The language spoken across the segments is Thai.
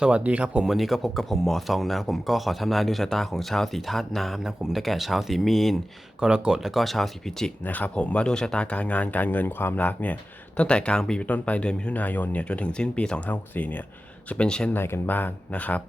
สวัสดีครับผมวันนี้ก็พบกับผมหมอซองนะผมก็ขอทำนายดวงชะตาของชาวสีธาตุน้ำนะผมได้แก่ชาวสีมีนกรกฎและก็ชาวสีพิจิกนะครับผมว่าดวงชะตาการงานการเงินความรักเนี่ยตั้งแต่กลางปีเป็นต้นไปเดือนมิถุนายนเนี่ยจนถึงสิ้นปี 2564เนี่ยจะเป็นเช่นไรกันบ้างนะครับ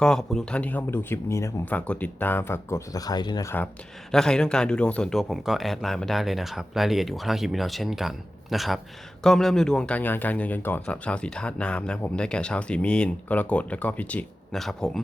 ก็ขอบคุณทุกท่านที่เข้ามาดูคลิปนี้นะผมฝากกดติดตามฝากกด subscribe ด้วยนะครับและใครต้องการดูดวงส่วนตัวผมก็แอดไลน์มาได้เลยนะครับรายละเอียดอยู่ข้างคลิปนี้เราเช่นกัน นะครับก็มาเริ่มดูดวงการงานการเงินกันก่อนสำหรับชาวสีธาตุน้ำนะผมได้แก่ชาวสีมีนกรกฎและก็พิจิกนะครับผม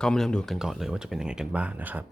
ก็มาเริ่มดูกันก่อนเลยว่าจะเป็นยังไงกันบ้างนะครับ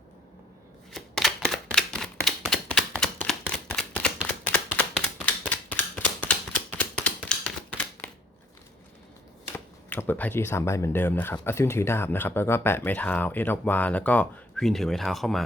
ก็เปิดไพ่ที่สามใบเหมือนเดิมนะครับอาซินถือดาบนะครับ แล้วก็แปะไม้เท้า เอ็ดอกวานแล้วก็ควีนถือไม้เท้าเข้ามา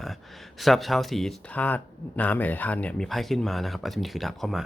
สำหรับชาวสีธาตุน้ำหลายท่านเนี่ยมีไพ่ขึ้นมานะครับอาซินถือดาบเข้ามา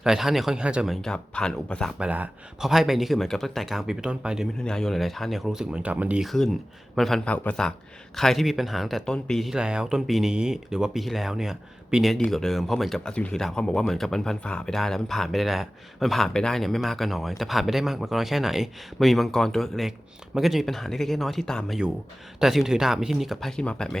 หลายท่านเนี่ยค่อนข้างจะเหมือนกับผ่านอุปสรรคไปแล้วเพราะไพ่ใบนี้คือเหมือนกับตั้งแต่กลางปีเป็นต้นไปเดือนมิถุนายนหลายๆท่านเนี่ยเขารู้สึกเหมือนกับมันดีขึ้น มันพันผ่านอุปสรรค ใครที่มีปัญหาตั้งแต่ต้นปีที่แล้ว ต้นปีนี้ หรือว่าปีที่แล้วเนี่ย ปีนี้ดีกว่าเดิมเพราะเหมือนกับอาซินถือดาบเขาบอกว่าเหมือนกับมันพันฝ่าไปได้แล้วมันผ่านไปได้แล้วมันผ่านไปได้เนี่ยไม่มากก็น้อย แต่ผ่านไปได้มากมันก็น้อยแค่ไหน มันมีมังกรตัวเล็ก มันก็จะมีปัญหาเล็กๆน้อยๆที่ตามมาอยู่ แต่ซิมถือดาบมีที่นี้กับไพ่ขึ้นมาแปะไม้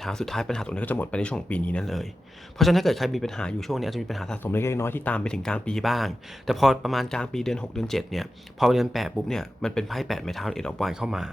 เท้าสุดท้ายปัญหาตรงนี้ก็จะหมดไปในช่วงปีนี้นั่นเลย เพราะฉะนั้นถ้าเกิดใครมีปัญหาอยู่ช่วงนี้อาจจะมีปัญหาสะสมเล็กๆน้อยๆที่ตามไปถึงกลางปีบ้าง แต่พอประมาณกลางปีเดือน 6 เดือน7เนี่ยพอเดือน8ปุ๊บเนี่ยมันเป็นไพ่แปดไม้เท้าเอ็ดออกวเข้ามา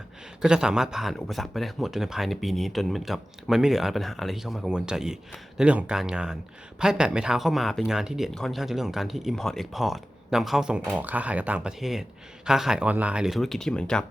ก็จะสามารถผ่านอุปสรรคไปได้ทั้งหมดจนในภายในปีนี้จนเหมือนกับมันไม่เหลือปัญหาอะไรที่เข้ามากังวลใจอีกในเรื่องของการงานไพ่แปดไม้เท้าเข้ามาเป็นงานที่เด่นค่อนข้างจะเรื่องของการที่ import export นำเข้าส่งออกค้าขายกับต่างประเทศ ค้าขายออนไลน์ หรือธุรกิจที่เหมือนกับ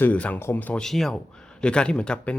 สื่อสังคมโซเชียลหรือการที่เหมือนกับเป็น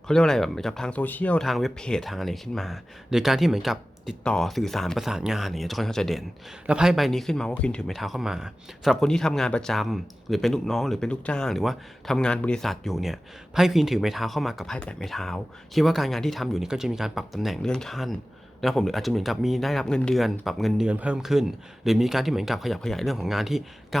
เขาเรียกว่าอะไรแบบเหมือนกับทางโซเชียลทางเว็บเพจทางอะไรขึ้นมา หรือการที่เหมือนกับติดต่อสื่อสารประสานงานอย่างเงี้ยจะค่อนข้างจะเด่น แล้วไพ่ใบนี้ขึ้นมาว่าคุณถือไม้เท้าเข้ามาสำหรับคนที่ทำงานประจำหรือเป็นลูกน้องหรือเป็นลูกจ้าง หรือว่าทำงานบริษัทอยู่เนี่ยไพ่ควีนถือไม้เท้าเข้ามากับไพ่แปดไม้เท้าคิดว่าการงานที่ทำอยู่นี่ก็จะมีการปรับตำแหน่งเลื่อนขั้น นะครับผมหรืออาจจะเหมือนกับมีได้รับเงินเดือนปรับเงินเดือนเพิ่มขึ้น หรือมีการที่เหมือนกับขยับขยายเรื่องของงานที่ก้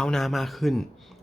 าวหน้ามากขึ้น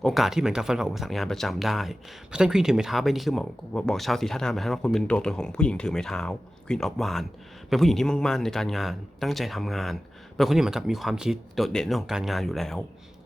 โอกาสที่เหมือนกับฟันฝ่าอุปสรรงานประจำได้เพราะฉะนั้นควีนถือไม้เท้าใบนี้คือบอกบอกชาวสีท่าทางหมายถึงว่าคุณเป็นตัวตนของผู้หญิงถือไม้เท้าควีนออฟวานเป็นผู้หญิงที่มุ่งมั่นในการงาน ตั้งใจทำงาน เป็นคนที่เหมือนกับมีความคิดโดดเด่นเรื่องของการงานอยู่แล้ว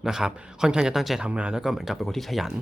นะครับค่อนข้างจะตั้งใจทำงานแล้วก็เหมือนกับเป็นคนที่ขยัน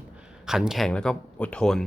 ขันแข็งแล้วก็อดทน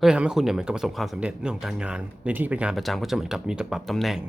ก็จะทำให้คุณเนี่ยเหมือนกับประสบความสำเร็จเรื่องของการงาน ในที่เป็นงานประจำก็จะเหมือนกับมีปรับตำแหน่ง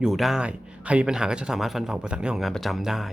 อยู่ได้ ใครมีปัญหาก็จะสามารถฟันฝ่าอุปสรรคเรื่องของงานประจำได้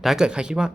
แต่ถ้าเกิดใครคิดว่า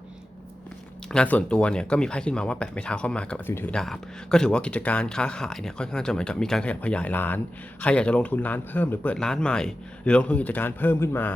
งานส่วนตัวเนี่ยก็มีไพ่ขึ้นมาว่าแปะไม้เท้าเข้ามากับอสูรถือดาบ ก็ถือว่ากิจการค้าขายเนี่ยค่อนข้างจะเหมือนกับมีการขยับขยายร้าน ใครอยากจะลงทุนร้านเพิ่มหรือเปิดร้านใหม่ หรือลงทุนกิจการเพิ่มขึ้นมา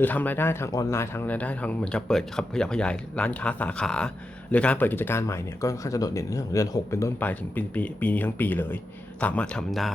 รือทำรายได้ทางออนไลน์ทางรายได้ทางเหมือนกับเปิดขยับขยายร้านค้าสาขา หรือการเปิดกิจการใหม่เนี่ยก็ค่อนข้างจะโดดเด่นเรื่องเดือน 6 เป็นต้นไปถึงปีปีปีนี้ทั้งปีเลย สามารถทำได้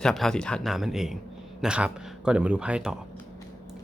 สำหรับชาวสีธาตุน้ำนั่นเองนะครับ ก็เดี๋ยวมาดูไพ่ต่อ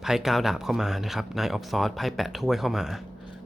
ไพ่ก้าวดาบเข้ามานะครับนายออฟซอสไพ่แปดถ้วยเข้ามา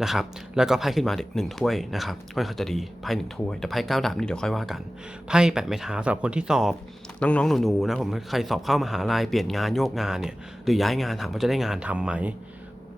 นะครับแล้วก็ไพ่ขึ้นมาเด็กหนึ่งถ้วยนะครับค่อนข้างจะดีไพ่หนึ่งถ้วย แต่ไพ่ก้าวดาบนี่เดี๋ยวค่อยว่ากันไพ่แปดไม้เท้าสำหรับคนที่สอบ น้องๆหนูๆนะผมใครสอบเข้ามหาลัยเปลี่ยนงานโยกงานเนี่ยหรือย้ายงานถามว่าจะได้งานทำไหม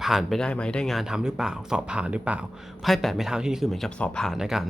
ผ่านไปได้ไหมได้งานทำหรือเปล่า สอบผ่านหรือเปล่าไพ่แปดไม่เท้าที่นี่คือเหมือนกับสอบผ่านนะกัน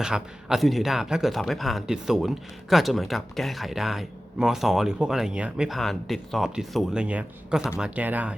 นะครับอาซินถือดาบถ้าเกิดสอบไม่ผ่านติดศูนย์ก็อาจจะเหมือนกับแก้ไขได้มสหรือพวกอะไรเงี้ยไม่ผ่านติดสอบติดศูนย์อะไรเงี้ยก็สามารถแก้ได้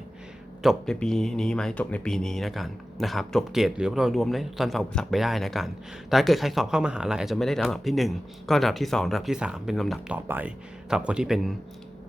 จบในปีนี้ไหมจบในปีนี้นะกันนะครับจบเกรดหรือเรารวมได้ตอนฝ่าอุปสรรคไปได้นะกัน แต่ถ้าเกิดใครสอบเข้ามหาลัยอาจจะไม่ได้ลำดับที่ 1 ก็ลำดับที่ 2ลำดับที่ 3 เป็นลำดับต่อไปสำหรับคนที่เป็น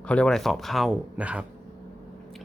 เขาเรียกว่าอะไรสอบเข้านะครับ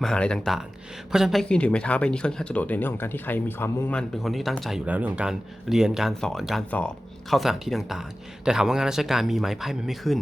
มหาลัยต่างๆ เพราะฉะนั้นไพ่ควีนถือไม้เท้าใบนี้ค่อนข้างจะโดดเด่นเรื่องของการที่ใครมีความมุ่งมั่นเป็นคนที่ตั้งใจอยู่แล้วเรื่องของการเรียนการสอนการสอบเข้าสถานที่ต่างๆ แต่ถามว่างานราชการมีไหมไพ่มันไม่ขึ้น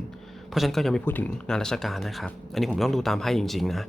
เพราะฉะนั้นก็ยังไม่พูดถึงงานราชการนะครับ อันนี้ผมต้องดูตามไพ่จริงๆนะ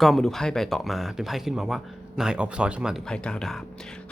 ก็มาดูไพ่ใบต่อมา เป็นไพ่ขึ้นมาว่านายออฟซอยเข้ามาหรือไพ่ก้าวดาบ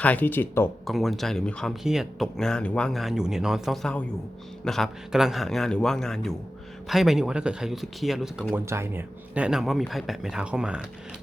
ใครที่จิตตกกังวลใจหรือมีความเครียดตกงานหรือว่างานอยู่เนี่ยนอนเศร้าๆอยู่นะครับกำลังหางานหรือว่างานอยู่ไพ่ใบนี้ว่าถ้าเกิดใครรู้สึกเครียดรู้สึกกังวลใจเนี่ยแนะนำว่ามีไพ่แปะไม้ทาเข้ามา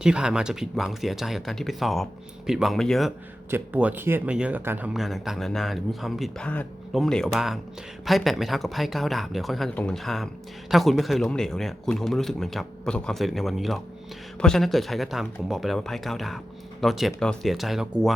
ที่ผ่านมาจะผิดหวังเสียใจกับการที่ไปสอบ ผิดหวังมาเยอะ เจ็บปวดเครียดมาเยอะกับการทำงานต่างๆนานาหรือมีความผิดพลาดล้มเหลวบ้างไพ่แปะไม้ทากับไพ่ก้าวดาบเนี่ยค่อนข้างจะตรงกันข้าม ถ้าคุณไม่เคยล้มเหลวเนี่ยคุณคงไม่รู้สึกเหมือนกับประสบความสำเร็จในวันนี้หรอก เพราะฉะนั้นถ้าเกิดใครก็ตามผมบอกไปแล้วว่าไพ่ก้าวดาบ เราเจ็บเราเสียใจเรากลัว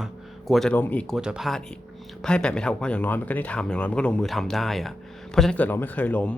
กลัวจะล้มอีกกลัวจะพลาดอีกไพ่แปะไม้เท้าบอกว่าอย่างน้อยมันก็ได้ทำอย่างน้อยมันก็ลงมือทำได้อะเพราะฉะนั้นถ้าเกิดเราไม่เคยล้ม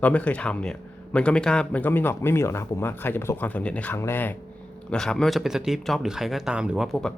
เราไม่เคยทำเนี่ยมันก็ไม่กล้ามันก็ไม่หรอกไม่มีหรอกนะครับผมว่าใครจะประสบความสำเร็จในครั้งแรกนะครับไม่ว่าจะเป็นสตีฟจ็อบหรือใครก็ตามหรือว่าพวกแบบ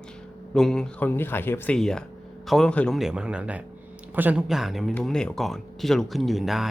ลุงคนที่ขาย KFC อะเขาต้องเคยล้มเหลวมาทั้งนั้นแหละเพราะราะฉะนั้นทุกอย่างเนี่ยมันล้มเหลวก่อนที่จะลุกขึ้นยืนได้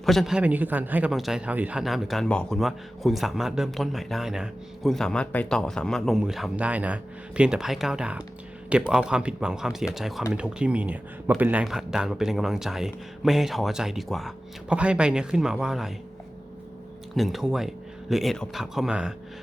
เพราะฉะนั้นไพ่ใบนี้คือการให้กำลังใจชาวสีธาตุน้ำหรือการบอกคุณว่าคุณสามารถเริ่มต้นใหม่ได้นะ คุณสามารถไปต่อสามารถลงมือทำได้นะ เพียงแต่ไพ่ก้าวดาบ เก็บเอาความผิดหวังความเสียใจความเป็นทุกข์ที่มีเนี่ยมาเป็นแรงผลักดันมาเป็นแรงกำลังใจ ไม่ให้ท้อใจดีกว่า เพราะไพ่ใบนี้ขึ้นมาว่าอะไรหนึ่งถ้วยหรือเอ็ดออฟคัพเข้ามา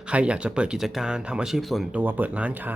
ใครอยากจะเปิดกิจการทำอาชีพส่วนตัวเปิดร้านค้า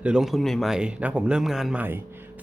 หรือลงทุนใหม่ๆนะผมเริ่มงานใหม่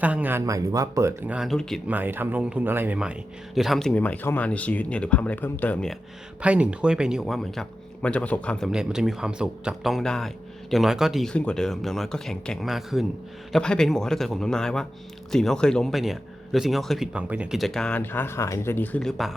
สร้างงานใหม่หรือว่าเปิดงานธุรกิจใหม่ทำลงทุนอะไรใหม่ๆ หรือทำสิ่งใหม่ๆเข้ามาในชีวิตเนี่ยหรือทำอะไรเพิ่มเติมเนี่ยไพ่หนึ่งถ้วยใบนี้บอกว่าเหมือนกับมันจะประสบความสำเร็จมันจะมีความสุขจับต้องได้ อย่างน้อยก็ดีขึ้นกว่าเดิม อย่างน้อยก็แข็งแกร่งมากขึ้น แล้วไพ่ใบนบอกว่าถ้าเกิดผมทำนายว่า สิ่งที่เขาเคยล้มไปเนี่ยหรือสิ่งที่เขาเคยผิดหวังไปเนี่ยกิจการค้าขายจะดีขึ้นหรือเปล่า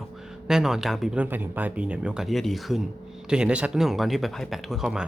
แน่นอนกลางปีเป็นต้นไปถึงปลายปีเนี่ยมีโอกาสที่จะดีขึ้น จะเห็นได้ชัดเรื่องของการที่ไปไพ่แปดถ้วยเข้ามา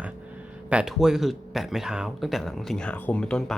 แปดถ้วยก็คือแปดไม้เท้า ตั้งแต่หลังสิงหาคมเป็นต้นไป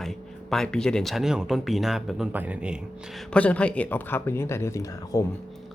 ปลายปีจะเด่นชัดในเรื่องของต้นปีหน้าเป็นต้นไปนั่นเอง เพราะฉะนั้นไพ่เอ็ดออฟคัพเป็นตั้งแต่เดือนสิงหาคม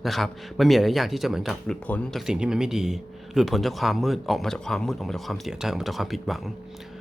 นะครับ มันมีหลายอย่างที่จะเหมือนกับหลุดพ้นจากสิ่งที่มันไม่ดี หลุดพ้นจากความมืด ออกมาจากความมืด ออกมาจากความเสียใจ ออกมาจากความผิดหวัง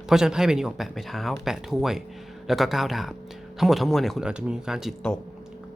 เพราะฉะนั้นไพ่ใบนี้ออกแปะไม้เท้า แปะถ้วย แล้วก็ก้าวดาบ ทั้งหมดทั้งมวลเนี่ยคุณอาจจะมีการจิตตก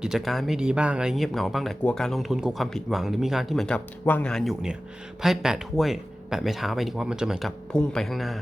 กิจการไม่ดีบ้าง อะไรเงียบเหงาบ้างแต่กลัวการลงทุน กลัวความผิดหวัง หรือมีการที่เหมือนกับว่างงานอยู่เนี่ย ไพ่แปะถ้วย ปะไม้เท้าไปนี่ว่ามันจะเหมือนกับพุ่งไปข้างหน้า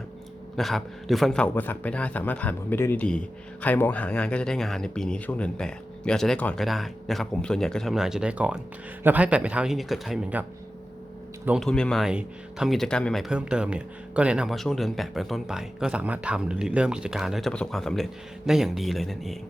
นะครับ หรือฟันฝ่าอุปสรรคไปได้สามารถผ่านพ้นไปได้ด้วยดีใครมองหางานก็จะได้งานในปีนี้ช่วงเดือนแปดหรืออาจจะได้ก่อนก็ได้นะครับ ผมส่วนใหญ่ก็ทำนายจะได้ก่อน แล้วไพ่แปะไม้เท้าที่นี่เกิดใครเหมือนกับลงทุนใหม่ๆทำกิจการใหม่ๆเพิ่มเติมเนี่ย ก็แนะนำว่าช่วงเดือนแปดเป็นต้นไป ก็สามารถทำหรือเริ่มกิจการแล้วจะประสบความสำเร็จได้อย่างดีเลยนั่นเอง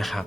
นะครับ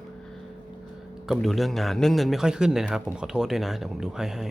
ก็มาดูเรื่องงานเรื่องเงินไม่ค่อยขึ้นเลยนะครับ ผมขอโทษด้วยนะเดี๋ยวผมดูไพ่ให้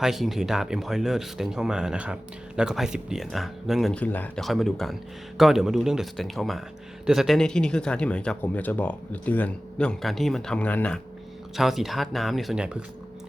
ไพ่คิงถือดาบ Employer Stand เข้ามานะครับ แล้วก็ไพ่สิบเหรียญอะเรื่องเงินขึ้นแล้ว เดี๋ยวค่อยมาดูกัน ก็เดี๋ยวมาดูเรื่อง The Stand เข้ามา The Stand ในที่นี้คือการที่เหมือนกับผมอยากจะบอกหรือเตือนเรื่องของการที่มันทำงานหนัก ชาวสีธาตุน้ำเนี่ยส่วนใหญ่พึก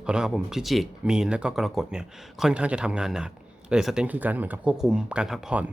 ขอโทษครับผมพิจิก มีน แล้วก็กรกฎเนี่ยค่อนข้างจะทำงานหนักแต่สเตนคือการเหมือนกับควบคุมการพักผ่อน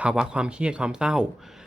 ภาวะความเครียดความเศร้า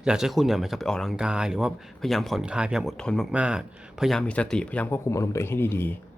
อยากจะคุณเนี่ยเหมือนกับไปออกกำลังกาย หรือว่าพยายามผ่อนคลายพยายามอดทนมากๆ พยายามมีสติพยายามควบคุมอารมณ์ตัวเองให้ดีๆ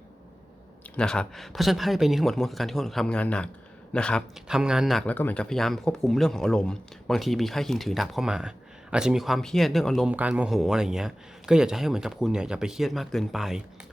นะครับเพราะฉะนั้นไพ่ใบนี้ทั้งหมดทั้งมวลคือการที่คุณทำงานหนักนะครับทำงานหนักแล้วก็เหมือนกับพยายามควบคุมเรื่องของอารมณ์บางทีมีไพ่คิงถือดับเข้ามา อาจจะมีความเครียดเรื่องอารมณ์การโมโหอะไรเงี้ยก็อยากจะให้เหมือนกับคุณเนี่ยอย่าไปเครียดมากเกินไป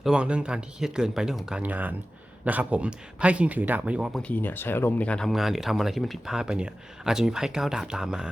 ระวังเรื่องการที่เครียดเกินไปเรื่องของการงานนะครับผมไพ่คิงถือดาบไม่ว่าบางทีเนี่ยใช้อารมณ์ในการทำงานหรือทำอะไรที่มันผิดพลาดไปเนี่ยอาจจะมีไพ่ก้าวดาบตามมา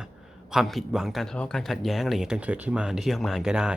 ความผิดหวังการทะเลาะการขัดแย้งอะไรเงี้ยกันเกิดขึ้นมาในที่ทำงานก็ได้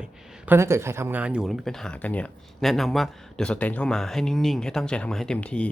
เพราะถ้าเกิดใครทำงานอยู่แล้วมีปัญหากันเนี่ย แนะนำว่าเดี๋ยวสเตนเข้ามาให้นิ่งๆ ให้ตั้งใจทำงานให้เต็มที่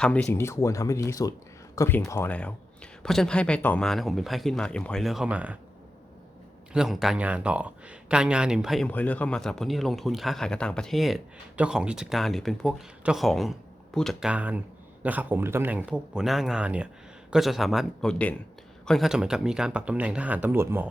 ทำในสิ่งที่ควรทำให้ดีที่สุด ก็เพียงพอแล้ว เพราะฉันไพ่ใบต่อมานะผมเป็นไพ่ขึ้นมา Employer เข้ามา เรื่องของการงานต่อ การงานเนี่ยมีไพ่ Employer เข้ามาสำหรับคนที่ลงทุนค้าขายกับต่างประเทศ เจ้าของกิจการหรือเป็นพวกเจ้าของผู้จัดการนะครับผมหรือตำแหน่งพวกหัวหน้างานเนี่ยก็จะสามารถโดดเด่น ค่อนข้างจะเหมือนกับมีการปรับตำแหน่งทหารตำรวจหมอ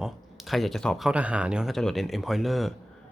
ใครอยากจะสอบเข้าทหารเนี่ยค่อนข้างจะโดดเด่น Employer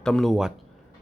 ตำรวจ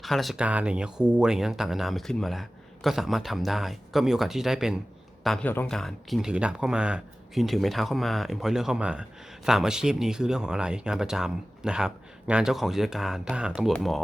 ข้าราชการอะไรเงี้ยครูอะไรเงี้ยต่างๆนานาไปขึ้นมาแล้ว ก็สามารถทำได้ ก็มีโอกาสที่จะได้เป็นตามที่เราต้องการคิงถือดาบเข้ามาคิงถือไม้เท้าเข้ามา Employer เข้ามาสามอาชีพนี้คือเรื่องของอะไรงานประจำนะครับ งานเจ้าของกิจการทหารตำรวจหมอ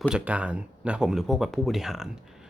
ผู้จัดการนะผมหรือพวกแบบผู้บริหาร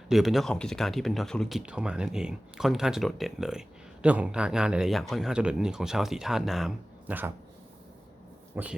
หรือเป็นเจ้าของกิจการที่เป็นธุรกิจเข้ามานั่นเอง ค่อนข้างจะโดดเด่นเลย เรื่องของงานหลาย ๆ อย่างค่อนข้างจะโดดเด่นของชาวสีธาตุน้ำนะครับ โอเค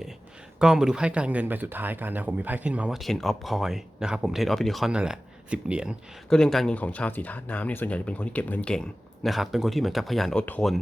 ก็มาดูไพ่การเงินใบสุดท้ายกันนะ ผมมีไพ่ขึ้นมาว่า ten of coin นะครับผม ten of pentacle นั่นแหละ10เหรียญ ก็เรื่องการเงินของชาวสีธาตุน้ำเนี่ยส่วนใหญ่จะเป็นคนที่เก็บเงินเก่งนะครับ เป็นคนที่เหมือนกับขยันอดทน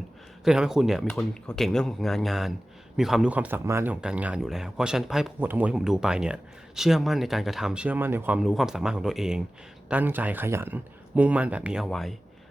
ก็จะทำให้คุณเนี่ยมีคนเก่งเรื่องของงานงาน มีความรู้ความสามารถเรื่องของการงานอยู่แล้ว เพราะฉะนั้นไพ่ทั้งหมดทั้งมวลที่ผมดูไปเนี่ย เชื่อมั่นในการกระทำเชื่อมั่นในความรู้ความสามารถของตัวเอง ตั้งใจขยัน มุ่งมั่นแบบนี้เอาไว้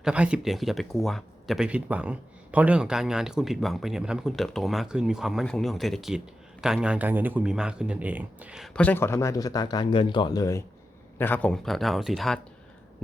และไพ่สิบเหรียญคืออย่าไปกลัว อย่าไปผิดหวัง เพราะเรื่องของการงานที่คุณผิดหวังไปเนี่ยมันทำให้คุณเติบโตมากขึ้นมีความมั่นคงเรื่องของเศรษฐกิจ การงานการเงินที่คุณมีมากขึ้นนั่นเอง เพราะฉะนั้นขอทำนายดวงชะตาการเงินก่อนเลยนะครับผมดาวสีธาตุ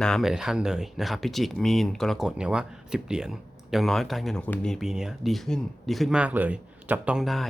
น้ำหลายท่านเลยนะครับพิจิกมีนกรกฎเนี่ยว่าสิบเหรียญอย่างน้อยการเงินของคุณในปีนี้ดีขึ้นดีขึ้นมากเลย จับต้องได้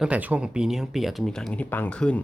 ตั้งแต่ช่วงของปีนี้ทั้งปีอาจจะมีการเงินที่ปังขึ้น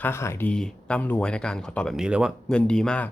ค้าขายดีร่ำรวยในการขอตอบแบบนี้เลยว่าเงินดีมาก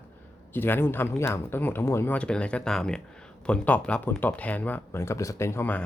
กิจการที่คุณทำทุกอย่างทั้งหมดทั้งมวลไม่ว่าจะเป็นอะไรก็ตามเนี่ย ผลตอบรับผลตอบแทนว่าเหมือนกับเดอะสเตนเข้ามา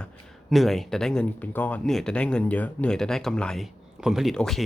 เหนื่อยแต่ได้เงินเป็นก้อนเหนื่อยแต่ได้เงินเยอะเหนื่อยแต่ได้กำไร ผลผลิตโอเค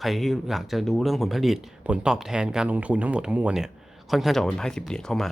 ใครที่อยากจะดูเรื่องผลผลิต ผลตอบแทนการลงทุนทั้งหมดทั้งมวลเนี่ยค่อนข้างจะออกเป็นไพ่สิบเหรียญเข้ามา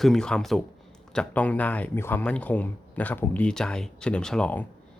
คือมีความสุขจับต้องได้มีความมั่นคงนะครับ ผมดีใจเฉลิมฉลอง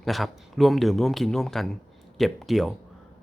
นะครับ ร่วมดื่มร่วมกินร่วมกัน เก็บเกี่ยว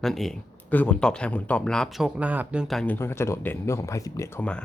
นั่นเอง ก็คือผลตอบแทนผลตอบรับโชคลาภเรื่องการเงินค่อนข้างจะโดดเด่นเรื่องของไพ่สิบเหรียญเข้ามา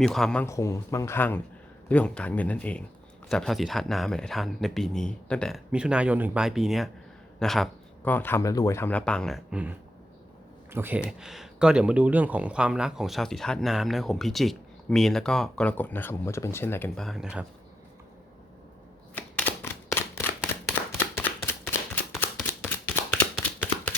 มีความมั่งคงมั่งคั่งเรื่องของการเงินนั่นเอง สำหรับชาวสีธาตุน้ำหลายท่านในปีนี้ ตั้งแต่มิถุนายนถึงปลายปีเนี้ยนะครับ ก็ทำแล้วรวยทำแล้วปังอะอืมโอเค ก็เดี๋ยวมาดูเรื่องของความรักของชาวสีธาตุน้ำนะผมพิจิก มีนแล้วก็กรกฎนะครับ ผมว่าจะเป็นเช่นไรกันบ้างนะครับ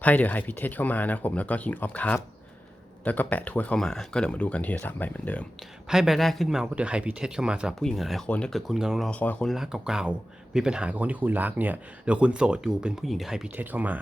ไพ่เดอะไฮพิเทสเข้ามานะผมแล้วก็ King of Cup แล้วก็แปะถ้วยเข้ามา ก็เดี๋ยวมาดูกันทีละสามใบเหมือนเดิม ไพ่ใบแรกขึ้นมาว่าเดอะไฮพิเทสเข้ามาสำหรับผู้หญิงหลายคน ถ้าเกิดคุณกำลังรอคอยคนรักเก่าๆ มีปัญหากับคนที่คุณรักเนี่ยหรือคุณโสดอยู่เป็นผู้หญิงเดอะไฮพิเทสเข้ามา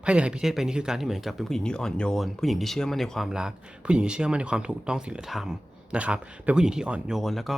ไพ่เดอะไฮพิเทสไปนี่คือการที่เหมือนกับเป็นผู้หญิงที่อ่อนโยน ผู้หญิงที่เชื่อมั่นในความรัก ผู้หญิงที่เชื่อมั่นในความถูกต้องศีลธรรมนะครับ เป็นผู้หญิงที่อ่อนโยน แล้วก็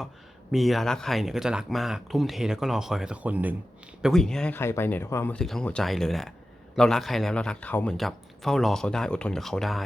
มีรักใครเนี่ยก็จะรักมาก ทุ่มเทแล้วก็รอคอยใครสักคนหนึ่ง เป็นผู้หญิงที่ให้ใครไปเนี่ยด้วยความรู้สึกทั้งหัวใจเลยแหละ เรารักใครแล้วเรารักเขาเหมือนกับเฝ้ารอเขาได้อดทนกับเขาได้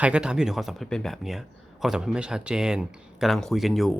ใครก็ตามที่อยู่ในความสัมพันธ์เป็นแบบเนี้ยความสัมพันธ์ไม่ชัดเจนกำลังคุยกันอยู่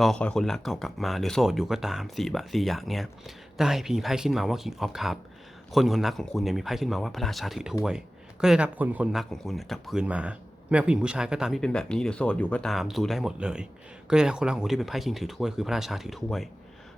รอคอยคนรักเก่ากลับมา หรือโสดอยู่ก็ตามสี่บะสี่อย่างเนี้ยได้พีไพ่ขึ้นมาว่า King of Cup คนคนรักของคุณเนี่ยมีไพ่ขึ้นมาว่าพระราชาถือถ้วย ก็จะรับคนคนรักของคุณเนี่ยกลับคืนมา แม้ผู้หญิงผู้ชายก็ตามที่เป็นแบบนี้หรือโสดอยู่ก็ตามดูได้หมดเลย ก็จะได้คนรักของคุณที่เป็นไพ่คิงถือถ้วยคือพระราชาถือถ้วย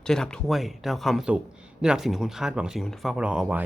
จะรับถ้วยได้รับความสุขได้รับสิ่งที่คุณคาดหวังสิ่งที่คุณเฝ้ารอเอาไว้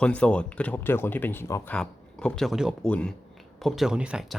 คนโสดก็จะพบเจอคนที่เป็น King of Cup พบเจอคนที่อบอุ่น พบเจอคนที่ใส่ใจ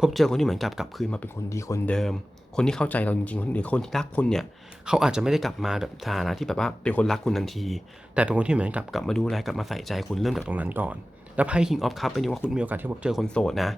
พบเจอคนที่เหมือนกับกลับคืนมาเป็นคนดีคนเดิม คนที่เข้าใจเราจริงๆหรือคนที่รักคุณเนี่ย เขาอาจจะไม่ได้กลับมาแบบฐานะที่แบบว่าเป็นคนรักคุณทันที แต่เป็นคนที่เหมือนกับกลับมาดูแลกลับมาใส่ใจคุณเริ่มจากตรงนั้นก่อน แล้วไพ่ King of Cup เป็นว่าคุณมีโอกาสที่พบเจอคนโสดนะ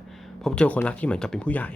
พบเจอคนรักที่เหมือนกับเป็นผู้ใหญ่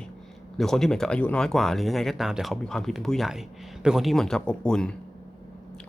หรือคนที่เหมือนกับอายุน้อยกว่า หรือยังไงก็ตามแต่เขามีความคิดเป็นผู้ใหญ่ เป็นคนที่เหมือนกับอบอุ่น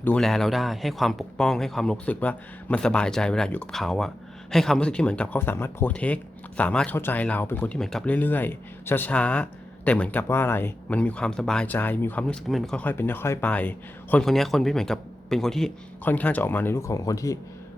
ดูแลเราได้ให้ความปกป้องให้ความรู้สึกว่ามันสบายใจเวลาอยู่กับเขาอะให้ความรู้สึกที่เหมือนกับเขาสามารถโปรเทค สามารถเข้าใจเราเป็นคนที่เหมือนกับเรื่อยๆ ช้าๆ แต่เหมือนกับว่าอะไร มันมีความสบายใจ มีความรู้สึกที่มันค่อยๆ เป็นค่อยๆ ไป คนคนนี้คนที่เหมือนกับเป็นคนที่ค่อนข้างจะออกมาในรูปของคนที่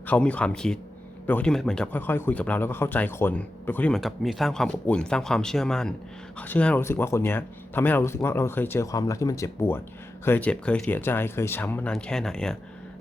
เขามีความคิด เป็นคนที่เหมือนกับค่อยๆ คุยกับเราแล้วก็เข้าใจคน เป็นคนที่เหมือนกับมีสร้างความอบอุ่น สร้างความเชื่อมั่น เขาเชื่อให้เรารู้สึกว่าคนนี้ทำให้เรารู้สึกว่าเราเคยเจอความรักที่มันเจ็บปวด เคยเจ็บ เคยเสียใจ เคยช้ำมานานแค่ไหนอะ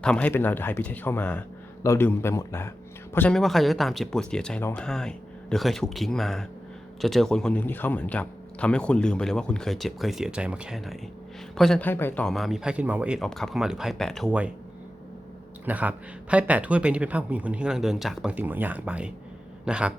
ทำให้เป็นเราไฮพิเทสเข้ามา เราดื่มไปหมดแล้ว เพราะฉะนั้นไม่ว่าใครจะตามเจ็บปวดเสียใจร้องไห้ หรือเคยถูกทิ้งมา จะเจอคนคนหนึ่งที่เขาเหมือนกับทำให้คุณลืมไปเลยว่าคุณเคยเจ็บเคยเสียใจมาแค่ไหน เพราะฉะนั้นไพ่ใบต่อมามีไพ่ขึ้นมาว่าเอ็ดออฟคัพเข้ามาหรือไพ่แปดถ้วยนะครับไพ่แปดถ้วยเป็นที่เป็นภาพของผู้หญิงคนที่กำลังเดินจากบางสิ่งบางอย่างไปนะครับ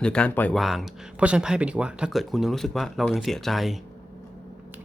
หรือการปล่อยวาง เพราะฉะนั้นไพ่เป็นที่ว่าถ้าเกิดคุณยังรู้สึกว่าเรายังเสียใจ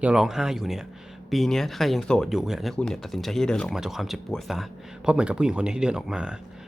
ยังร้องไห้อยู่เนี่ย ปีนี้ถ้าใครยังโสดอยู่อยากให้คุณเนี่ยตัดสินใจที่จะเดินออกมาจากความเจ็บปวดซะ เพราะเหมือนกับผู้หญิงคนนี้ที่เดินออกมา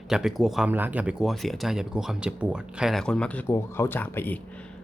อย่าไปกลัวความรัก อย่าไปกลัวเสียใจอย่าไปกลัวความเจ็บปวดใครหลายคนมักจะกลัวเขาจากไปอีก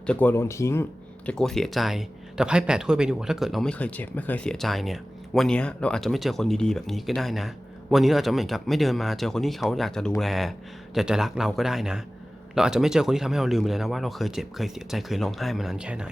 จะกลัวโดนทิ้ง จะกลัวเสียใจ แต่ไพ่แปดถ้วยไปดูว่าถ้าเกิดเราไม่เคยเจ็บไม่เคยเสียใจเนี่ย วันนี้เราอาจจะไม่เจอคนดีๆแบบนี้ก็ได้นะ วันนี้เราอาจจะเหมือนกับไม่เดินมาเจอคนที่เขาอยากจะดูแลอยากจะรักเราก็ได้นะ เราอาจจะไม่เจอคนที่ทำให้เราลืมไปเลยนะว่าเราเคยเจ็บเคยเสียใจเคยร้องไห้มานานแค่ไหน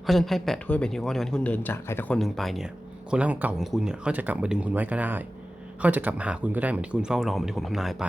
เพราะฉะนั้นไพ่แปดถ้วยเป็นที่ว่าในวันที่คุณเดินจากใครสักคนหนึ่งไปเนี่ยคนรักเก่าของคุณเนี่ยเขาจะกลับมาดึงคุณไว้ก็ได้ เขาจะกลับมาหาคุณก็ได้เหมือนที่คุณเฝ้ารอเหมือนที่ผมทำนายไป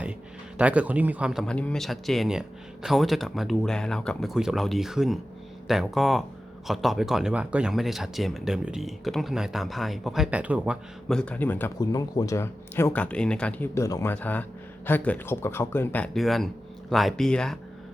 แต่ถ้าเกิดคนที่มีความสัมพันธ์ที่ไม่ชัดเจนเนี่ยเขาจะกลับมาดูแลเรากลับมาคุยกับเราดีขึ้น แต่ก็ขอตอบไปก่อนเลยว่าก็ยังไม่ได้ชัดเจนเหมือนเดิมอยู่ดี ก็ต้องทนายตามไพ่เพราะไพ่แปดถ้วยบอกว่ามันคือการที่เหมือนกับคุณต้องควรจะให้โอกาสตัวเองในการที่เดินออกมาช้าถ้าเกิดคบกับเขาเกิน 8 เดือน หลายปีแล้ว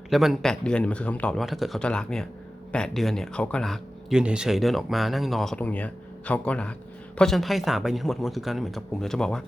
แล้วมัน 8 เดือนเนี่ยมันคือคำตอบว่าถ้าเกิดเขาจะรักเนี่ยแเดือนเนี่ยเขาก็รักยืนเฉยๆเดินออกมานั่งรอเขาตรงเนี้ยเขาก็รัก เพราะฉะนั้นไพ่สามใบนี้ทั้งหมดมวลคือการเหมือนกับผมจะบอกว่า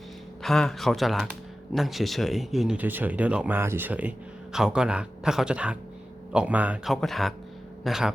ถ้าเขาจะรักนั่งเฉยๆยืนอยู่เฉยๆเดินออกมาเฉยๆเขาก็รัก ถ้าเขาจะทักออกมาเขาก็ทักนะครับ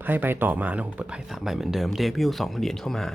ไพ่ใบต่อมานะผมเปิดไพ่สามใบเหมือนเดิมเดวิลสองเหรียญเข้ามา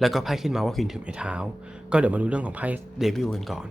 แล้วก็ไพ่ขึ้นมาว่าควีนถือไม้เท้า ก็เดี๋ยวมาดูเรื่องของไพ่เดวิลกันก่อน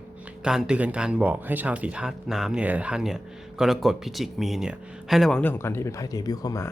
การเตือนการบอกให้ชาวสีธาตุน้ำเนี่ยท่านเนี่ยกรกฎพิจิกมีเนี่ยให้ระวังเรื่องของการที่เป็นไพ่เดวิลเข้ามา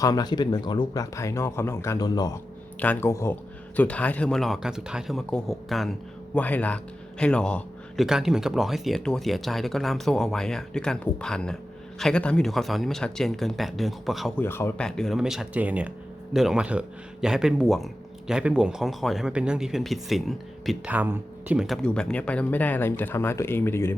ความรักที่เป็นเหมือนกับรูปรักภายนอกความรักของการโดนหลอก การโกหก สุดท้ายเธอมาหลอกกันสุดท้ายเธอมาโกหกกัน ว่าให้รัก ให้รอ หรือการที่เหมือนกับหลอกให้เสียตัวเสียใจแล้วก็ล่ามโซ่เอาไว้อะด้วยการผูกพันอะใครก็ตามอยู่ในความสัมพันธ์ที่ไม่ชัดเจนเกิน 8 เดือนคบกับเขาคุยกับเขาแปดเดือนแล้วมันไม่ชัดเจนเนี่ยเดินออกมาเถอะ อย่าให้เป็นบ่วง อย่าให้เป็นบ่วงคล้องคออย่าให้มันเป็นเรื่องที่เป็นผิดศีลผิดธรรมที่เหมือนกับอยู่แบบนี้ไปแล้วไม่ได้อะไรมีแต่ทำร้ายตัวเองมีแต่อยู่ใน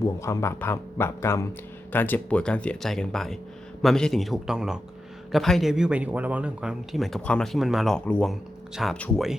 บ่วงความบาปบาปกรรม การเจ็บปวดการเสียใจกันไป มันไม่ใช่สิ่งที่ถูกต้องหรอก และไพ่เดวิลไปนี่กว่าระวังเรื่องความที่เหมือนกับความรักที่มันมาหลอกลวง ฉาบฉวย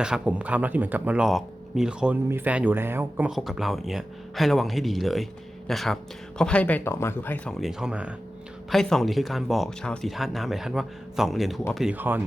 นะครับผมความรักที่เหมือนกับมาหลอก มีคนมีแฟนอยู่แล้วก็มาคบกับเราอย่างเงี้ยให้ระวังให้ดีเลยนะครับเพราะไพ่ใบต่อมาคือไพ่สองเหรียญเข้ามาไพ่สองเหรียญคือการบอกชาวสีธาตุน้ำหมายท่านว่าสองเหรียญทูออฟเพดิคอน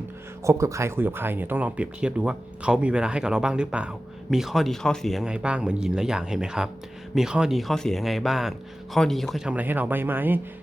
คบกับใครคุยกับใครเนี่ยต้องลองเปรียบเทียบดูว่าเขามีเวลาให้กับเราบ้างหรือเปล่า มีข้อดีข้อเสียยังไงบ้างเหมือนยินและอย่างเห็นไหมครับ มีข้อดีข้อเสียยังไงบ้าง ข้อดีเขาเคยทำอะไรให้เราบ้างไหม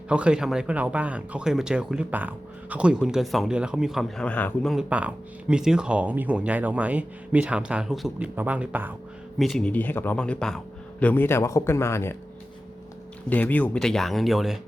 เขาเคยทำอะไรเพื่อเราบ้าง เขาเคยมาเจอคุณหรือเปล่า เขาคุยกับคุณเกิน 2 เดือนแล้วเขามีความมาหาคุณบ้างหรือเปล่า มีซื้อของมีห่วงใยเราไหม มีถามสารทุกข์สุขดิบเราบ้างหรือเปล่า มีสิ่งดีๆให้กับเราบ้างหรือเปล่า หรือมีแต่ว่าคบกันมาเนี่ยเดวิลมีแต่อย่างอย่างเดียวเลย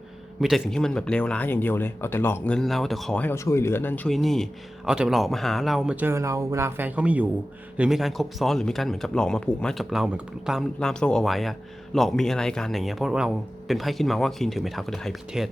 มีแต่สิ่งที่มันแบบเลวร้ายอย่างเดียวเลย เอาแต่หลอกเงินเราแต่ขอให้เราช่วยเหลือนั่นช่วยนี่ เอาแต่หลอกมาหาเรามาเจอเราเวลาแฟนเขาไม่อยู่ หรือมีการคบซ้อนหรือมีการเหมือนกับหลอกมาผูกมัดกับเราเหมือนกับตามล่ามโซ่เอาไว้อะหลอกมีอะไรกันอย่างเงี้ยเพราะว่าเราเป็นไพ่ขึ้นมาว่าคินถือไม้เท้ากับเดอะไฮพิเทส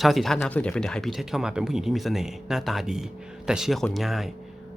ชาวสีธาตุน้ำส่วนใหญ่เป็นเดอะไฮพิเทสเข้ามาเป็นผู้หญิงที่มีเสน่ห์หน้าตาดี แต่เชื่อคนง่าย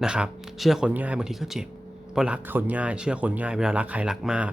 นะครับเชื่อคนง่ายบางทีก็เจ็บเพราะรักคนง่าย เชื่อคนง่ายเวลารักใครรักมาก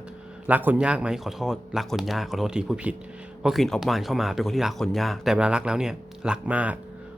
รักคนยากไหมขอโทษ รักคนยากขอโทษทีพูดผิดเพราะควีนออฟวานเข้ามาเป็นคนที่รักคนยาก แต่เวลารักแล้วเนี่ยรักมาก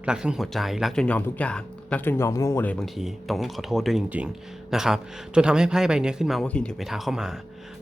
รักทั้งหัวใจ รักจนยอมทุกอย่าง รักจนยอมโง่เลยบางทีต้องขอโทษด้วยจริงๆนะครับจนทำให้ไพ่ใบนี้ขึ้นมาว่าควีนถือไม้เท้าเข้ามา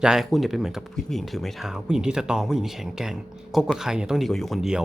ยากให้คุณเนี่ยเป็นเหมือนกับผู้หญิงถือไม้เท้าผู้หญิงที่สตรองผู้หญิงที่แข็งแกร่งคบกับใครเนี่ยต้องดีกว่าอยู่คนเดียว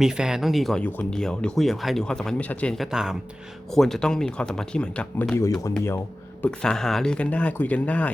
มีแฟนต้องดีกว่าอยู่คนเดียว หรือคุยกับใครหรือความสัมพันธ์ไม่ชัดเจนก็ตาม ควรจะต้องมีความสัมพันธ์ที่เหมือนกับมันดีกว่าอยู่คนเดียว ปรึกษาหารือกันได้คุยกันได้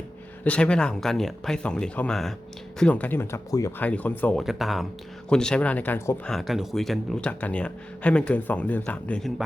และใช้เวลาของกันเนี่ยไพ่สองเหรียญเข้ามา คือของการที่เหมือนกับคุยกับใครหรือคนโสดก็ตาม ควรจะใช้เวลาในการคบหากันหรือคุยกันรู้จักกันเนี่ยให้มันเกิน 2 เดือน 3 เดือนขึ้นไป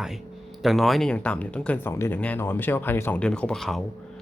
อย่างน้อยเนี่ยอย่างต่ำเนี่ยต้องเกิน 2 เดือนอย่างแน่นอน ไม่ใช่ว่าภายใน 2 เดือนไปคบกับเขา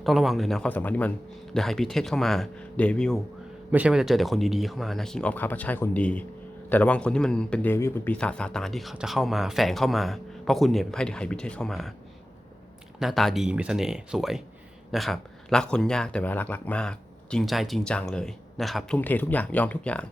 ต้องระวังเลยนะความสัมพันธ์ที่มันเดอะไฮพิเทสเข้ามาเดวิลไม่ใช่ว่าจะเจอแต่คนดีๆเข้ามานะคิงออฟคัพใช่คนดี แต่ระวังคนที่มันเป็นเดวิลเป็นปีศาจซาตานที่จะเข้ามาแฝงเข้ามา เพราะคุณเนี่ยเป็นไพ่เดอะไฮพิเทสเข้ามา หน้าตาดีมีเสน่ห์สวยนะครับ รักคนยากแต่เวลารักรักมาก จริงใจจริงจังเลยนะครับ ทุ่มเททุกอย่างยอมทุกอย่าง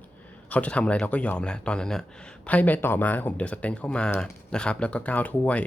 เขาจะทำอะไรเราก็ยอมแล้วตอนนั้นเนี่ยไพ่ใบต่อมาผมเดอะสเตนเข้ามานะครับ แล้วก็ก้าวถ้วย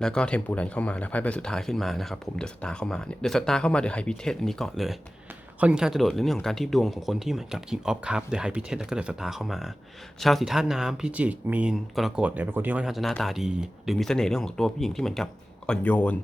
แล้วก็เทมปูรันเข้ามาแล้วไพ่ใบสุดท้ายขึ้นมานะครับ ผมเดอะสตาร์เข้ามาเนี่ยเดอะสตาร์เข้ามาเดอะไฮพิเทสอันนี้ก่อนเลย ค่อนข้างจะโดดเรื่องของการที่ดวงของคนที่เหมือนกับ King of Cup เดอะไฮพิเทสแล้วก็เดอะสตาร์เข้ามา ชาวสีธาตุน้ำพิจิกมีนกรกฎเนี่ยเป็นคนที่ค่อนข้างจะหน้าตาดี หรือมีเสน่ห์เรื่องของตัวผู้หญิงที่เหมือนกับอ่อนโยน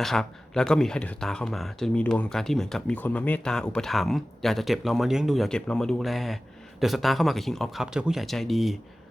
นะครับแล้วก็มีไพ่เดอะสตาร์เข้ามา จะมีดวงของการที่เหมือนกับมีคนมาเมตตาอุปถัมภ์อยากจะเก็บเรามาเลี้ยงดูอยากเก็บเรามาดูแลเดอะสตาร์เข้ามากับ King of Cup เจอผู้ใหญ่ใจดี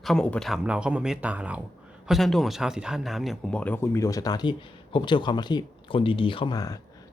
เข้ามาอุปถัมภ์เราเข้ามาเมตตาเราเพราะฉะนั้นดวงของชาวสีธาตุน้ำเนี่ยผมบอกเลยว่าคุณมีดวงชะตาที่พบเจอความรักที่คนดีๆเข้ามา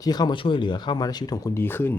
ที่เข้ามาช่วยเหลือเข้ามาในชีวิตของคุณดีขึ้น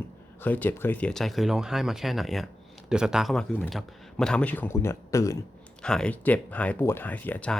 เคยเจ็บเคยเสียใจเคยร้องไห้มาแค่ไหนอะเดอะสตาร์เข้ามาคือเหมือนกับมันทำให้ชีวิตของคุณเนี่ยตื่น หายเจ็บหายปวดหายเสียใจ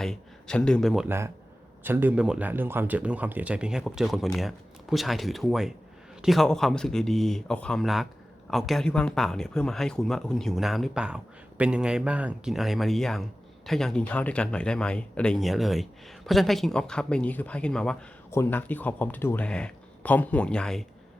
ฉันลืมไปหมดแล้ว ฉันลืมไปหมดแล้วเรื่องความเจ็บเรื่องความเสียใจเพียงแค่พบเจอคนคนนี้ผู้ชายถือถ้วย ที่เขาเอาความรู้สึกดีๆ เอาความรัก เอาแก้วที่ว่างเปล่าเนี่ยเพื่อมาให้คุณว่าคุณหิวน้ำหรือเปล่า เป็นยังไงบ้างกินอะไรมาหรือยัง ถ้ายังกินข้าวด้วยกันหน่อยได้ไหมอะไรอย่างเงี้ยเลย เพราะฉะนั้นไพ่ King of Cup ใบนี้คือไพ่ขึ้นมาว่าคนรักที่พร้อมจะดูแล พร้อมห่วงใย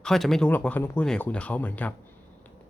เขาอาจจะไม่รู้หรอกว่าเขาต้องพูดอะไรคุณแต่เขาเหมือนกับ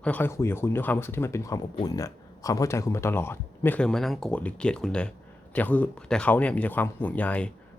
ค่อยๆคุยกับคุณด้วยความรู้สึกที่มันเป็นความอบอุ่นน่ะ ความเข้าใจคุณมาตลอด ไม่เคยมานั่งโกรธหรือเกลียดคุณเลย แต่คือแต่เขาเนี่ยมีแต่ความห่วงใย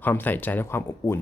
ความใส่ใจและความอบอุ่น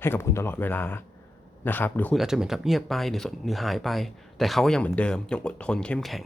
ให้กับคุณตลอดเวลานะครับ หรือคุณอาจจะเหมือนกับเงียบไปหรือสนหรือหายไป แต่เขาก็ยังเหมือนเดิมยังอดทนเข้มแข็ง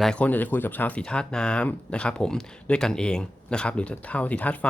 หลายคนอากจะคุยกับชาวสีธาตุน้ำนะครับ ผมด้วยกันเองนะครับ หรือจะเท่าสีธาตุไฟ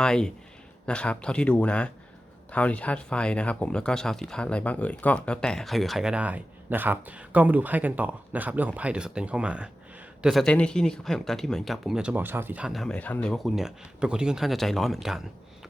นะครับ เท่าที่ดูนะ เท่าสีธาตุไฟนะครับผมแล้วก็ชาวสีธาตุอะไรบ้างเอ่ยก็แล้วแต่ใครเอ่ยใครก็ได้นะครับก็มาดูไพ่กันต่อนะครับเรื่องของไพ่เดอะสเตนเข้ามาเดอะสเตนในที่นี้คือไพ่ของการที่เหมือนกับผมอยากจะบอกชาวสีธาตุน้ำหลายท่านเลยว่าคุณเนี่ยเป็นคนที่ค่อนข้างจะใจร้อนเหมือนกัน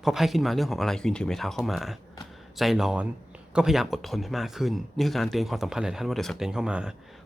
พอไพ่ขึ้นมาเรื่องของอะไรควีนถือไม้เท้าเข้ามา ใจร้อนก็พยายามอดทนให้มากขึ้น นี่คือการเตือนความสัมพันธ์หลายท่านว่าเดอะสเตนเข้ามา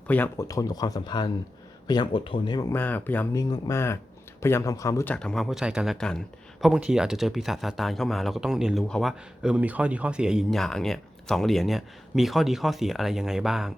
พยายามอดทนกับความสัมพันธ์ พยายามอดทนให้มากๆ พยายามนิ่งมากๆ พยายามทำความรู้จักทำความเข้าใจกันและกัน เพราะบางทีอาจจะเจอปีศาจซาตานเข้ามาเราก็ต้องเรียนรู้เขาว่าเออมันมีข้อดีข้อเสียยินหยางเนี่ยสองเหรียญเนี่ยมีข้อดีข้อเสียอะไรยังไงบ้าง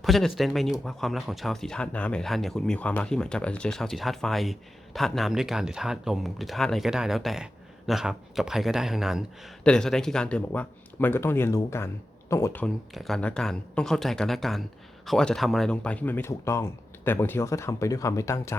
เพราะฉะนั้นสเตนใบนี้บอกว่าความรักของชาวสีธาตุน้ำหลายท่านเนี่ยคุณมีความรักที่เหมือนกับอาจจะเจอชาวสีธาตุไฟธาตุน้ำด้วยกันหรือธาตุลมหรือธาตุอะไรก็ได้แล้วแต่นะครับกับใครก็ได้ทั้งนั้น แต่เดี๋ยวสเตนคือการเตือนบอกว่า มันก็ต้องเรียนรู้กัน ต้องอดทนกันและกัน ต้องเข้าใจกันและกัน เขาอาจจะทำอะไรลงไปที่มันไม่ถูกต้อง แต่บางทีเขาก็ทำไปด้วยความไม่ตั้งใจ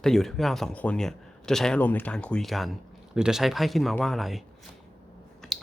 แต่อยู่ที่เราสองคนเนี่ยจะใช้อารมณ์ในการคุยกัน หรือจะใช้ไพ่ขึ้นมาว่าอะไร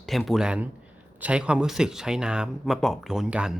เทมปูแลนใช้ความรู้สึกใช้น้ำมาปอบโยนกัน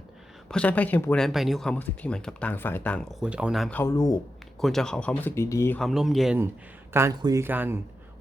เพราะฉะนั้นไพ่เทมปูแลนไปนี้ความรู้สึกที่เหมือนกับต่างฝ่ายต่าง ควรจะเอาน้ำเข้าลูกควรจะเอาความรู้สึกดีๆ ความร่มเย็น การคุยกัน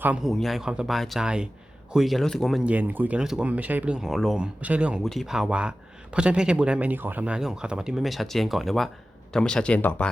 ความห่วงใยความสบายใจ คุยกันรู้สึกว่ามันเย็น คุยกันรู้สึกว่ามันไม่ใช่เรื่องของอารมณ์ไม่ใช่เรื่องของวุฒิภาวะ เพราะฉะนั้นไพ่เทมบูไดใบนี้ขอทำนายเรื่องของความสัมพันธ์ที่ไม่ไม่ชัดเจนก่อนเลยว่าจะไม่ชัดเจนต่อไป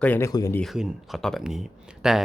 ก็ยังได้คุยกันดีขึ้น ขอตอบแบบนี้ แต่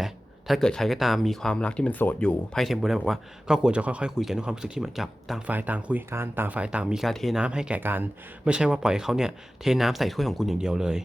ถ้าเกิดใครก็ตามมีความรักที่มันโสดอยู่ไพ่เทมบูไดบอกว่าก็ควรจะค่อยๆ คุยกันด้วยความรู้สึกที่เหมือนกับต่างฝ่ายต่างคุยกันต่างฝ่ายต่างมีการเทน้ำให้แก่กัน ไม่ใช่ว่าปล่อยเขาเนี่ยเทน้ำใส่ถ้วยของคุณอย่างเดียวเลย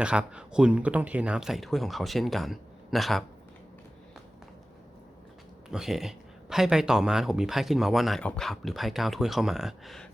นะครับคุณก็ต้องเทน้ำใส่ถ้วยของเขาเช่นกันนะครับโอเคไพ่ใบต่อมาผมมีไพ่ขึ้นมาว่า Nine of Cup หรือไพ่ก้าถ้วยเข้ามา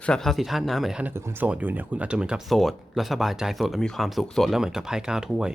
สำหรับชาวสีธาตุน้ำหมายถ้าเกิดคุณโสดอยู่เนี่ยคุณอาจจะเหมือนกับโสดแล้วสบายใจโสดแล้วมีความสุขโสดแล้วเหมือนกับไพ่ก้าถ้วย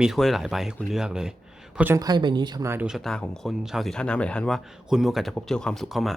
มีถ้วยหลายใบให้คุณเลือกเลย เพราะฉะนั้นไพ่ใบนี้ทำนายดวงชะตาของคนชาวสีธาน้ำหลายท่านว่าคุณมีโอกาสจะพบเจอความสุขเข้ามา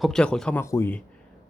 พบเจอคนเข้ามาคุย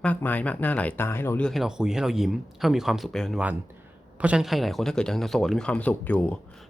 มากมายมากหน้าหลายตาให้เราเลือกให้เราคุยให้เรายิ้มให้เรามีความสุขไปวันๆเพราะฉะนั้นใครหลายคนถ้าเกิดยังโสดแล้วมีความสุขอยู่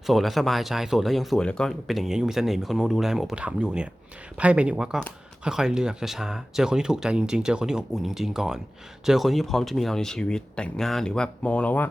โสดแล้วสบายใจโสดแล้วยังสวยแล้วก็เป็นอย่างนี้อยู่มีเสน่ห์มีคนมาดูแลมาอุปถัมภ์อยู่เนี่ยไพ่ใบนี้ว่าก็ค่อยๆเลือกช้าๆ เจอคนที่ถูกใจจริงๆ เจอคนที่อบอุ่นจริง ๆ ก่อน เจอคนที่พร้อมจะมีเราในชีวิตแต่งงานหรือว่ามองเราว่า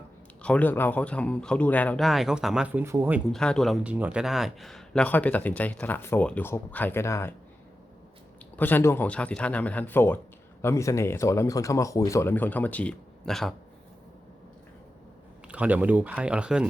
เขาเลือกเราเขาทำเขาดูแลเราได้ เขาสามารถฟื้นฟูเขาเห็นคุณค่าตัวเราจริงๆก่อนก็ได้ แล้วค่อยไปตัดสินใจสละโสดหรือคบกับใครก็ได้ เพราะฉะนั้นดวงของชาวสีธาตุน้ำเป็นท่านโสดแล้วมีเสน่ห์โสดแล้วมีคนเข้ามาคุยโสดแล้วมีคนเข้ามาจีบนะครับก็เดี๋ยวมาดูไพ่ออร์เคิล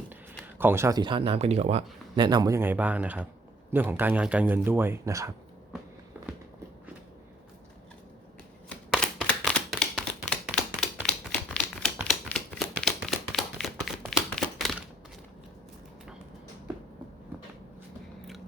ของชาวสีธาตุน้ำกันดีกว่าว่าแนะนำว่ายังไงบ้างนะครับ เรื่องของการงานการเงินด้วยนะครับ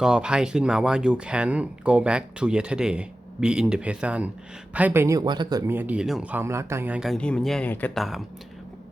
ก็ไพ่ขึ้นมาว่า you can go back to yesterday be in the present ไพ่ใบนี้บอกว่าถ้าเกิดมีอดีตเรื่องของความรักการงานการเงินที่มันแย่ยังไงก็ตาม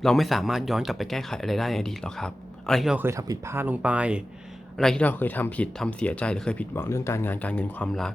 เราไม่สามารถย้อนกลับไปแก้ไขอะไรได้ในอดีตหรอกครับ อะไรที่เราเคยทำผิดพลาดลงไป อะไรที่เราเคยทำผิดทำเสียใจหรือเคยผิดหวังเรื่องการงานการเงินความรัก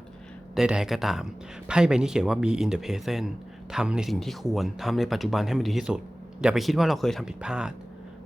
ใดๆก็ตามไพ่ใบนี้เขียนว่า be in the present ทำในสิ่งที่ควรทำในปัจจุบันให้มันดีที่สุด อย่าไปคิดว่าเราเคยทำผิดพลาด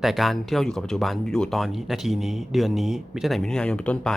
แต่การที่เราอยู่กับปัจจุบันอยู่ตอนนี้นาทีนี้เดือนนี้มิถุนายนมิถุนายนเป็นต้นไป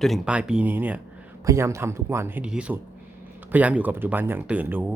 จนถึงปลายปีนี้เนี่ยพยายามทำทุกวันให้ดีที่สุด พยายามอยู่กับปัจจุบันอย่างตื่นรู้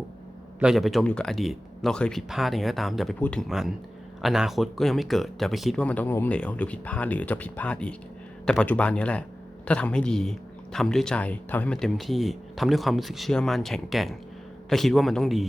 เราอย่าไปจมอยู่กับอดีต เราเคยผิดพลาดยังไงก็ตามอย่าไปพูดถึงมัน อนาคตก็ยังไม่เกิดอย่าไปคิดว่ามันต้องล้มเหลวหรือผิดพลาดหรือจะผิดพลาดอีก แต่ปัจจุบันนี้แหละ ถ้าทำให้ดีทำด้วยใจทำให้มันเต็มที่ทำด้วยความรู้สึกเชื่อมั่นแข็งแกร่งและคิดว่ามันต้องดี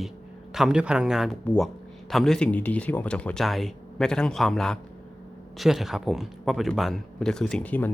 ทำด้วยพลังงานบวกๆทำด้วยสิ่งดีๆ ที่ออกมาจากหัวใจ แม้กระทั่งความรัก เชื่อเถอะครับผมว่าปัจจุบันมันจะคือสิ่งที่มัน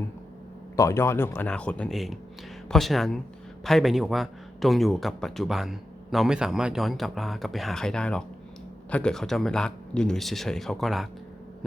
ต่อยอดเรื่องของอนาคตนั่นเอง เพราะฉะนั้นไพ่ใบนี้บอกว่าจงอยู่กับปัจจุบัน เราไม่สามารถย้อนกลับลากลับไปหาใครได้หรอก ถ้าเกิดเขาจะไม่รักยืนอยู่เฉยๆเขาก็รัก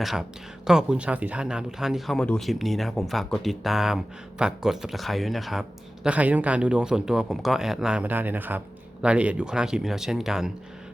นะครับก็ขอบคุณชาวสีท่าน้ำทุกท่านที่เข้ามาดูคลิปนี้นะครับผมฝากกดติดตาม ฝากกด subscribe ด้วยนะครับถ้าใครที่ต้องการดูดวงส่วนตัวผมก็แอดไลน์มาได้เลยนะครับ รายละเอียดอยู่ข้างล่างคลิปนี้แล้วเช่นกัน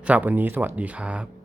สำหรับวันนี้สวัสดีครับ